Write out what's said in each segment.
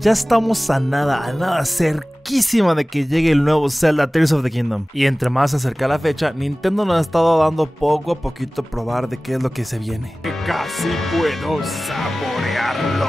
ya estamos a nada, a nada cerquísima de que llegue el nuevo Zelda Tears of the Kingdom. Y entre más se acerca la fecha, Nintendo nos ha estado dando poco a poquito probar de qué es lo que se viene. Casi puedo saborearlo.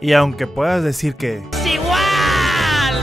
Y aunque puedas decir que... ¡Es igual!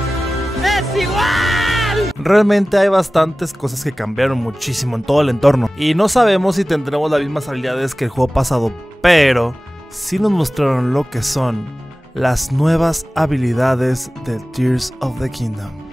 ¡Es igual! Realmente hay bastantes cosas que cambiaron muchísimo en todo el entorno. Y no sabemos si tendremos las mismas habilidades que el juego pasado, pero sí nos mostraron lo que son las nuevas habilidades de Tears of the Kingdom.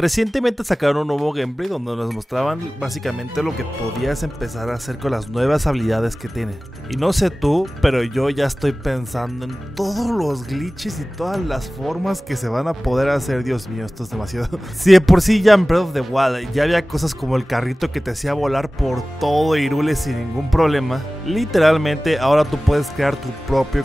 Recientemente sacaron un nuevo gameplay donde nos mostraban básicamente lo que podías empezar a hacer con las nuevas habilidades que tiene. Y no sé tú, pero yo ya estoy pensando en todos los glitches y todas las formas que se van a poder hacer. Dios mío, esto es demasiado. Si de por sí ya en Breath of the Wild ya había cosas como el carrito que te hacía volar por todo Irule sin ningún problema, literalmente ahora tú puedes crear tu propio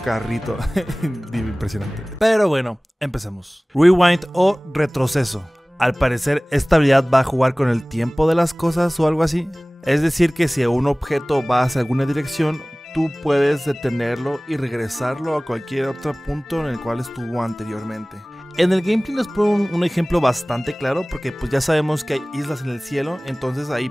carrito. Impresionante. Pero bueno, empecemos. Rewind o retroceso. Al parecer, esta habilidad va a jugar con el tiempo de las cosas o algo así. Es decir, que si un objeto va hacia alguna dirección, tú puedes detenerlo y regresarlo a cualquier otro punto en el cual estuvo anteriormente. En el gameplay les pongo un, ejemplo bastante claro porque pues ya sabemos que hay islas en el cielo, entonces ahí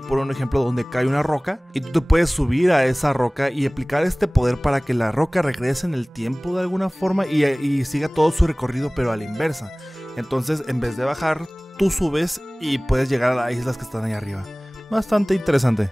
por un ejemplo donde cae una roca y tú te puedes subir a esa roca y aplicar este poder para que la roca regrese en el tiempo de alguna forma y, y siga todo su recorrido pero a la inversa. Entonces en vez de bajar, tú subes y puedes llegar a las islas que están ahí arriba. Bastante interesante.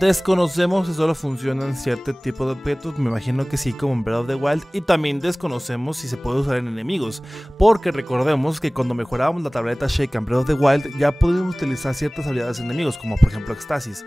Desconocemos si solo funciona en cierto tipo de objetos, me imagino que sí como en Breath of the Wild, y también desconocemos si se puede usar en enemigos, porque recordemos que cuando mejorábamos la tableta Shake en Breath of the Wild ya podíamos utilizar ciertas habilidades en enemigos, como por ejemplo Éxtasis.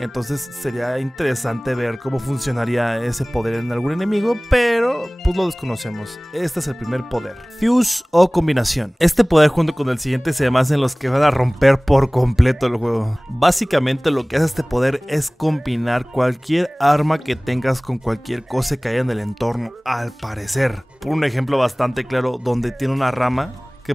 Entonces sería interesante ver cómo funcionaría ese poder en algún enemigo, pero pues lo desconocemos. Este es el primer poder. Fuse o combinación. Este poder junto con el siguiente se llama en los que van a romper por completo el juego. Básicamente lo que hace este poder es combinar cualquier arma que tengas con cualquier cosa que haya en el entorno, al parecer. Por un ejemplo bastante claro, donde tiene una rama, que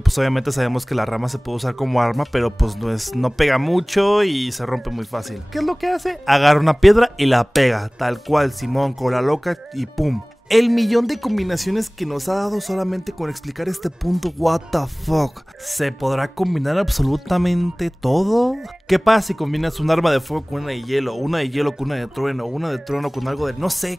pues obviamente sabemos que la rama se puede usar como arma, pero pues no es no pega mucho y se rompe muy fácil. ¿Qué es lo que hace? Agarra una piedra y la pega, tal cual Simón con la loca y pum. El millón de combinaciones que nos ha dado solamente con explicar este punto, what the fuck. ¿Se podrá combinar absolutamente todo? ¿Qué pasa si combinas un arma de fuego con una de hielo, una de hielo con una de trueno, una de trueno con algo de... No sé,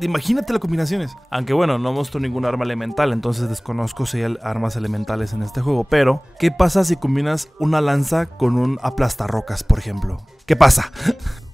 imagínate las combinaciones. Aunque bueno, no mostró ningún arma elemental, entonces desconozco si hay armas elementales en este juego. Pero, ¿qué pasa si combinas una lanza con un aplastarrocas, por ejemplo? ¿Qué pasa?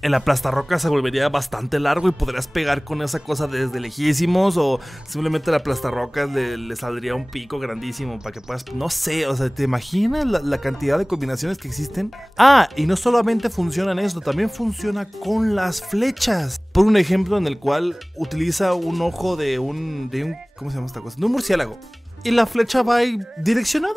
El aplastarrocas se volvería bastante largo y podrías pegar con esa cosa desde lejísimos o simplemente el aplastarrocas le, le saldría un pico grandísimo para que puedas... No sé, o sea, ¿te imaginas la, cantidad de combinaciones que existen? Ah, y no solamente funciona en esto, también funciona con las flechas. Por un ejemplo en el cual utiliza un ojo de un... De un ¿Cómo se llama esta cosa? De un murciélago. Y la flecha va ahí direccionada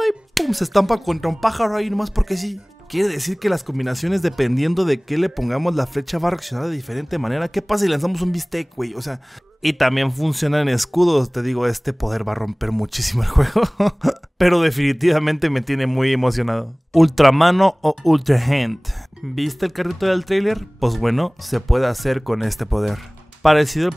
y pum, se estampa contra un pájaro ahí nomás porque sí. Quiere decir que las combinaciones, dependiendo de qué le pongamos, la flecha va a reaccionar de diferente manera. ¿Qué pasa si lanzamos un bistec, güey? O sea, y también funciona en escudos. Te digo, este poder va a romper muchísimo el juego. Pero definitivamente me tiene muy emocionado. Ultramano o Ultra Hand. ¿Viste el carrito del trailer? Pues bueno, se puede hacer con este poder. Parecido al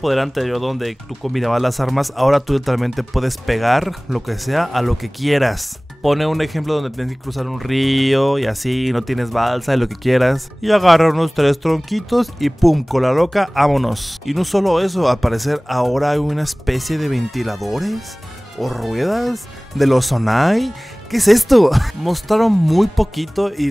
poder anterior donde tú combinabas las armas, ahora tú literalmente puedes pegar lo que sea a lo que quieras pone un ejemplo donde tienes que cruzar un río y así, no tienes balsa lo que quieras. Y agarra unos tres tronquitos y pum, con la loca, vámonos. Y no solo eso, al parecer ahora hay una especie de ventiladores o ruedas de los Sonai ¿Qué es esto? Mostraron muy poquito y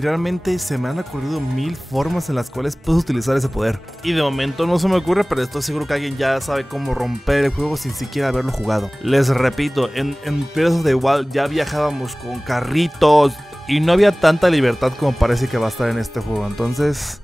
realmente se me han ocurrido mil formas en las cuales puedes utilizar ese poder. Y de momento no se me ocurre, pero estoy seguro que alguien ya sabe cómo romper el juego sin siquiera haberlo jugado. Les repito, en, en the Wild ya viajábamos con carritos y no había tanta libertad como parece que va a estar en este juego. Entonces,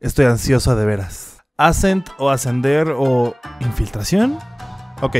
estoy ansioso de veras. Ascent o ascender o infiltración. Ok,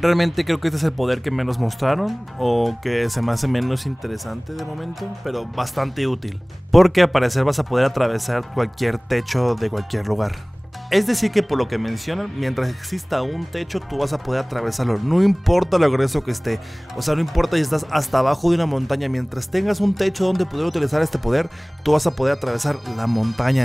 Realmente creo que este es el poder que menos mostraron o que se me hace menos interesante de momento, pero bastante útil. Porque al parecer vas a poder atravesar cualquier techo de cualquier lugar. Es decir, que por lo que mencionan, mientras exista un techo, tú vas a poder atravesarlo. No importa lo grueso que esté. O sea, no importa si estás hasta abajo de una montaña. Mientras tengas un techo donde poder utilizar este poder, tú vas a poder atravesar la montaña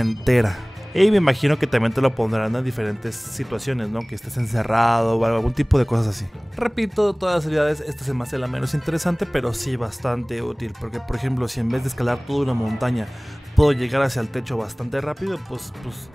entera. Y me imagino que también te lo pondrán en diferentes situaciones, ¿no? Que estés encerrado o algún tipo de cosas así. Repito, todas las habilidades, esta se me hace la menos interesante, pero sí bastante útil. Porque, por ejemplo, si en vez de escalar toda una montaña puedo llegar hacia el techo bastante rápido, pues, pues,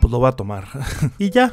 pues lo va a tomar. y ya.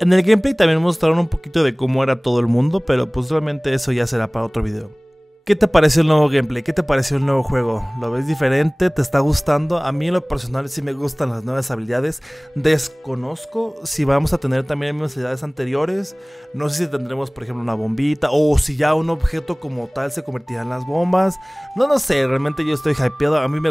En el gameplay también mostraron un poquito de cómo era todo el mundo, pero pues realmente eso ya será para otro video. ¿Qué te pareció el nuevo gameplay? ¿Qué te pareció el nuevo juego? ¿Lo ves diferente? ¿Te está gustando? A mí en lo personal sí me gustan las nuevas habilidades. Desconozco si vamos a tener también mismas habilidades anteriores. No sé si tendremos, por ejemplo, una bombita. O si ya un objeto como tal se convertirá en las bombas. No, no sé. Realmente yo estoy hypeado. A mí me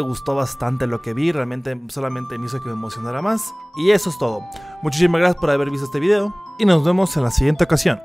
gustó bastante lo que vi. Realmente solamente me hizo que me emocionara más. Y eso es todo. Muchísimas gracias por haber visto este video. Y nos vemos en la siguiente ocasión.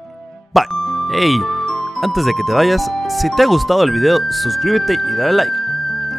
Bye. Hey. Antes de que te vayas, si te ha gustado el video, suscríbete y dale like.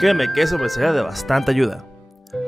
Créeme que eso me será de bastante ayuda.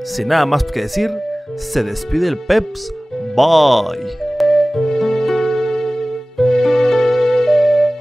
Sin nada más que decir, se despide el Peps. Bye.